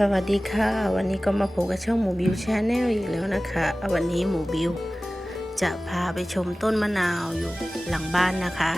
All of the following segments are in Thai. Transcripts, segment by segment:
สวัสดีค่ะ วันนี้ก็มาพบกับช่องหมูบิวชาแนลอีกแล้วนะคะ วันนี้หมูบิว จะพาไปชมต้นมะนาวอยู่หลังบ้านนะคะ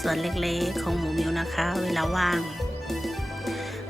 สวนเล็กๆของหมูบิวนะคะ เวลาว่าง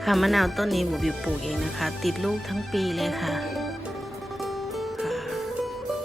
ค่ะมะนาวต้นนี้หมูบิวปลูกเองนะคะ ติดลูกทั้งปีเลยค่ะ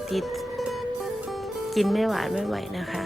ติดกินไม่หวานไม่ไหวนะคะ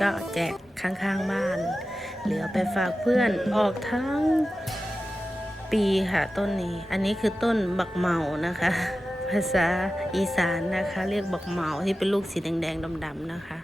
ก็แจกข้างๆบ้าน เหลือไปฝากเพื่อนออกทั้ง ปีค่ะต้นนี้ อันนี้คือต้นบักเหมานะคะ ภาษาอีสานนะคะ เรียกบักเหมาที่เป็นลูกสีแดงๆดำๆนะคะ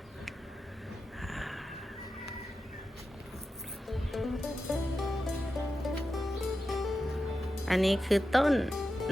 อันนี้คือต้น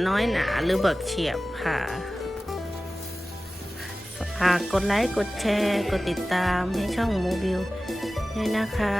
น้อยหนาหรือเบิกเฉียบค่ะากกดไลค์ กดแชร์ กดติดตามให้ช่องโมบิลด้วยนะคะ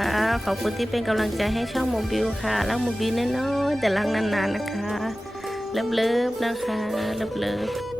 ขอบคุณที่เป็นกำลังใจให้ช่องโมบิลค่ะแล้วโมบิลน้อยๆแต่รักนานๆนะคะ เลิฟๆนะคะ เลิฟๆ